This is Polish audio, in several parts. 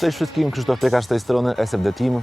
Cześć wszystkim, Krzysztof Piekarz z tej strony SFD Team.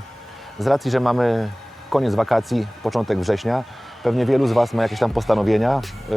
Z racji, że mamy koniec wakacji, początek września, pewnie wielu z Was ma jakieś tam postanowienia. Yy,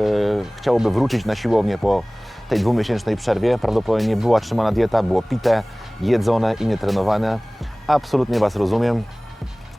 chciałoby wrócić na siłownię po tej dwumiesięcznej przerwie. Prawdopodobnie nie była trzymana dieta, było pite, jedzone i nietrenowane. Absolutnie Was rozumiem,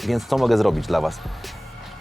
więc co mogę zrobić dla Was?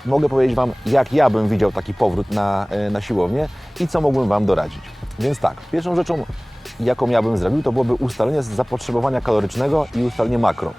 mogę powiedzieć Wam, jak ja bym widział taki powrót na, e, na siłownię i co mógłbym Wam doradzić. Więc tak, pierwszą rzeczą, jaką ja bym zrobił, to byłoby ustalenie zapotrzebowania kalorycznego i ustalenie makro,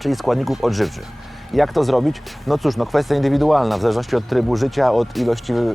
czyli składników odżywczych. Jak to zrobić? No cóż, no kwestia indywidualna, w zależności od trybu życia, od ilości wy-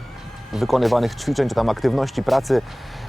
wykonywanych ćwiczeń, czy tam aktywności, pracy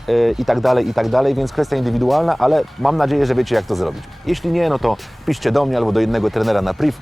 yy, i tak dalej, i tak dalej, więc kwestia indywidualna, ale mam nadzieję, że wiecie jak to zrobić. Jeśli nie, no to piszcie do mnie albo do innego trenera na priv,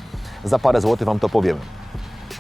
za parę złotych Wam to powiemy.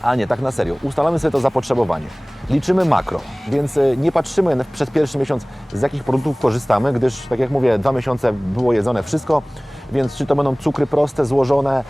A nie, tak na serio. Ustalamy sobie to zapotrzebowanie. Liczymy makro, więc y, nie patrzymy przez pierwszy miesiąc z jakich produktów korzystamy, gdyż tak jak mówię, dwa miesiące było jedzone wszystko, więc czy to będą cukry proste, złożone,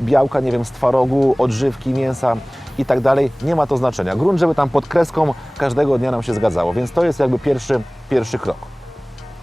białka, nie wiem, z twarogu, odżywki, mięsa i tak dalej, nie ma to znaczenia. Grunt, żeby tam pod kreską każdego dnia nam się zgadzało, więc to jest jakby pierwszy, pierwszy krok.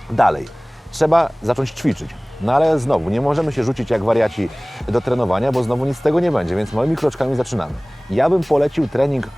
Dalej, trzeba zacząć ćwiczyć. No ale znowu, nie możemy się rzucić jak wariaci do trenowania, bo znowu nic z tego nie będzie, więc małymi kroczkami zaczynamy. Ja bym polecił trening,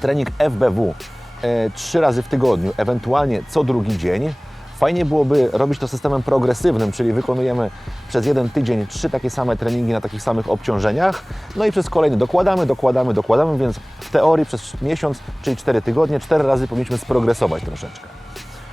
trening FBW e, trzy razy w tygodniu, ewentualnie co drugi dzień. Fajnie byłoby robić to systemem progresywnym, czyli wykonujemy przez jeden tydzień trzy takie same treningi na takich samych obciążeniach, no i przez kolejny dokładamy, dokładamy, dokładamy, więc w teorii przez miesiąc, czyli cztery tygodnie, cztery razy powinniśmy sprogresować troszeczkę.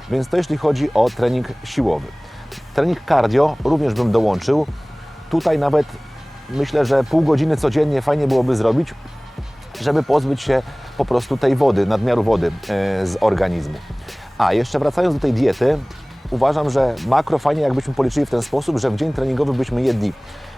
Więc to jeśli chodzi o trening siłowy. Trening cardio również bym dołączył. Tutaj nawet myślę, że pół godziny codziennie fajnie byłoby zrobić, żeby pozbyć się po prostu tej wody, nadmiaru wody e, z organizmu. A jeszcze wracając do tej diety, uważam, że makro fajnie jakbyśmy policzyli w ten sposób, że w dzień treningowy byśmy jedli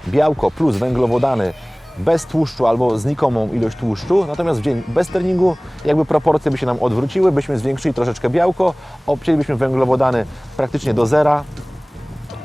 białko plus węglowodany bez tłuszczu albo znikomą ilość tłuszczu, natomiast w dzień bez treningu jakby proporcje by się nam odwróciły, byśmy zwiększyli troszeczkę białko, obcięlibyśmy węglowodany praktycznie do zera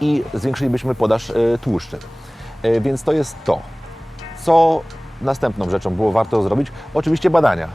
i zwiększylibyśmy podaż e, tłuszczy. E, Więc to jest to. Co następną rzeczą było warto zrobić? Oczywiście badania.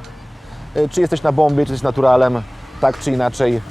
E, Czy jesteś na bombie, czy jesteś naturalem, tak czy inaczej.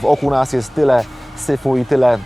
W oku nas jest tyle syfu i tyle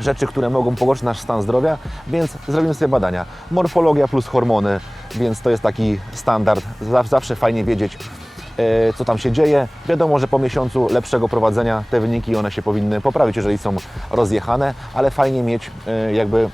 rzeczy, które mogą pogorszyć nasz stan zdrowia, więc zrobimy sobie badania. Morfologia plus hormony, więc to jest taki standard. Zaw- Zawsze fajnie wiedzieć, co tam się dzieje. Wiadomo, że po miesiącu lepszego prowadzenia te wyniki one się powinny poprawić, jeżeli są rozjechane, ale fajnie mieć e, jakby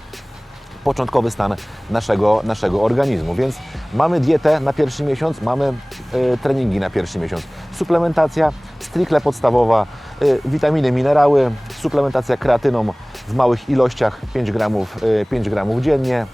początkowy stan naszego, naszego organizmu. Więc mamy dietę na pierwszy miesiąc, mamy e, treningi na pierwszy miesiąc. Suplementacja stricte podstawowa, e, witaminy, minerały, suplementacja kreatyną w małych ilościach 5 gramów, e, 5 gramów dziennie,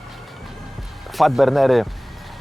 fat burnery,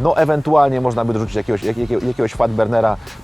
no ewentualnie można by dorzucić jakiegoś, jak- jakiego- jakiegoś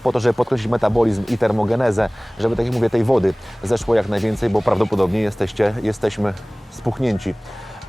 po to, żeby podkreślić metabolizm i termogenezę, żeby, tak jak mówię, tej wody zeszło jak najwięcej, bo prawdopodobnie jesteście, jesteśmy spuchnięci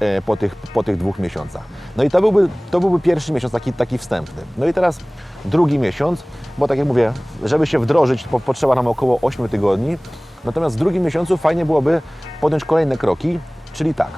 e, po tych, po tych dwóch miesiącach. No i to byłby, to byłby pierwszy miesiąc, taki, taki wstępny. No i teraz drugi miesiąc, bo tak jak mówię, żeby się wdrożyć, po, potrzeba nam około 8 tygodni, natomiast w drugim miesiącu fajnie byłoby podjąć kolejne kroki, czyli tak,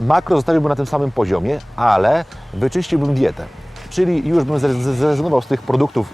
makro zostawiłbym na tym samym poziomie, ale wyczyściłbym dietę. Czyli już bym zre- zrezygnował z tych produktów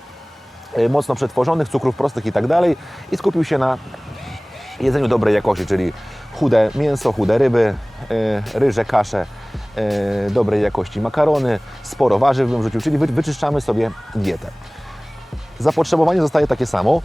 e, mocno przetworzonych, cukrów prostych i tak dalej i skupił się na jedzeniu dobrej jakości, czyli chude mięso, chude ryby, e, ryże, kasze e, dobrej jakości, makarony, sporo warzyw bym rzucił, czyli wy, wyczyszczamy sobie dietę. Zapotrzebowanie zostaje takie samo.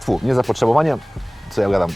Tfu, nie zapotrzebowanie, co ja gadam,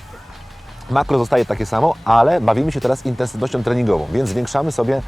makro zostaje takie samo, ale bawimy się teraz intensywnością treningową, więc zwiększamy sobie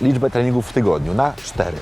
liczbę treningów w tygodniu na 4.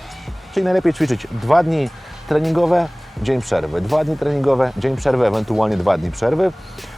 Czyli najlepiej ćwiczyć dwa dni treningowe, dzień przerwy, dwa dni treningowe, dzień przerwy, ewentualnie dwa dni przerwy.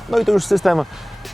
No i to już system,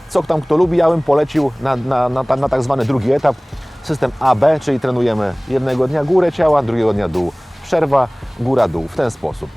co tam kto lubi, ja bym polecił na, na, na, na tak zwany drugi etap, system AB, czyli trenujemy jednego dnia górę ciała, drugiego dnia dół, przerwa, góra, dół, w ten sposób.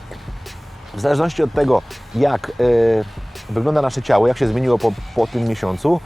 W zależności od tego, jak y, wygląda nasze ciało, jak się zmieniło po, po tym miesiącu,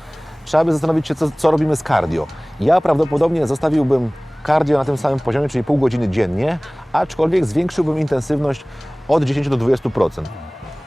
trzeba by zastanowić się, co, co robimy z cardio. Ja prawdopodobnie zostawiłbym cardio na tym samym poziomie, czyli pół godziny dziennie, aczkolwiek zwiększyłbym intensywność od 10 do 20%.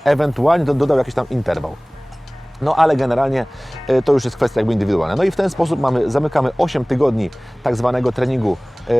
Ewentualnie do, dodał jakiś tam interwał. No ale generalnie e, to już jest kwestia jakby indywidualna. No i w ten sposób mamy, zamykamy 8 tygodni tak zwanego treningu e,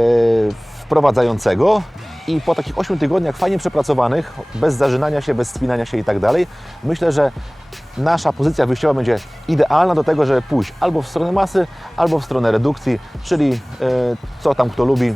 wprowadzającego i po takich 8 tygodniach fajnie przepracowanych, bez zażynania się, bez spinania się i tak dalej, myślę, że nasza pozycja wyjściowa będzie idealna do tego, żeby pójść albo w stronę masy, albo w stronę redukcji, czyli e, co tam kto lubi,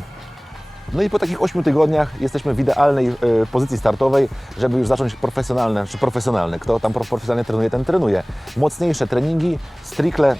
no i po takich 8 tygodniach jesteśmy w idealnej e, pozycji startowej, żeby już zacząć profesjonalne, czy profesjonalne. Kto tam pro- profesjonalnie trenuje, ten trenuje. Mocniejsze treningi, stricte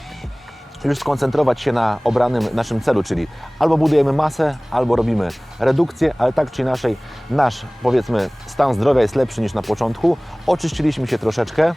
już skoncentrować się na obranym naszym celu, czyli albo budujemy masę, albo robimy redukcję, ale tak czy inaczej nasz, powiedzmy, stan zdrowia jest lepszy niż na początku. Oczyściliśmy się troszeczkę,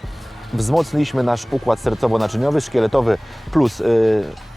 wzmocniliśmy nasz układ sercowo-naczyniowy, szkieletowy plus yy,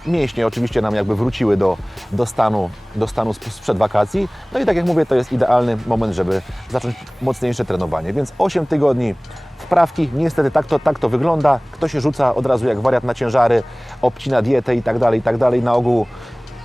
mięśnie oczywiście nam jakby wróciły do, do stanu, do stanu sp- sprzed wakacji. No i tak jak mówię, to jest idealny moment, żeby zacząć mocniejsze trenowanie. Więc 8 tygodni wprawki, niestety tak to, tak to wygląda. Kto się rzuca od razu jak wariat na ciężary, obcina dietę i tak dalej, i tak dalej. Na ogół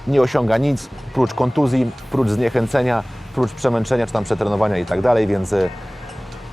nie osiąga nic, prócz kontuzji, prócz zniechęcenia, prócz przemęczenia czy tam przetrenowania i tak dalej, więc y,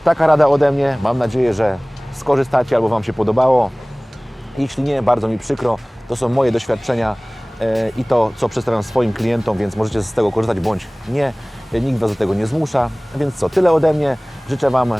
taka rada ode mnie. Mam nadzieję, że skorzystacie albo Wam się podobało. Jeśli nie, bardzo mi przykro. To są moje doświadczenia e, i to, co przedstawiam swoim klientom, więc możecie z tego korzystać bądź nie. Nikt Was do tego nie zmusza. Więc co, tyle ode mnie. Życzę Wam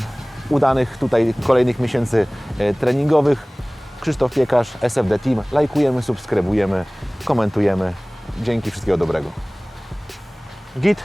udanych tutaj kolejnych miesięcy e, treningowych. Krzysztof Piekarz, SFD Team. Lajkujemy, subskrybujemy, komentujemy. Dzięki, wszystkiego dobrego. Git.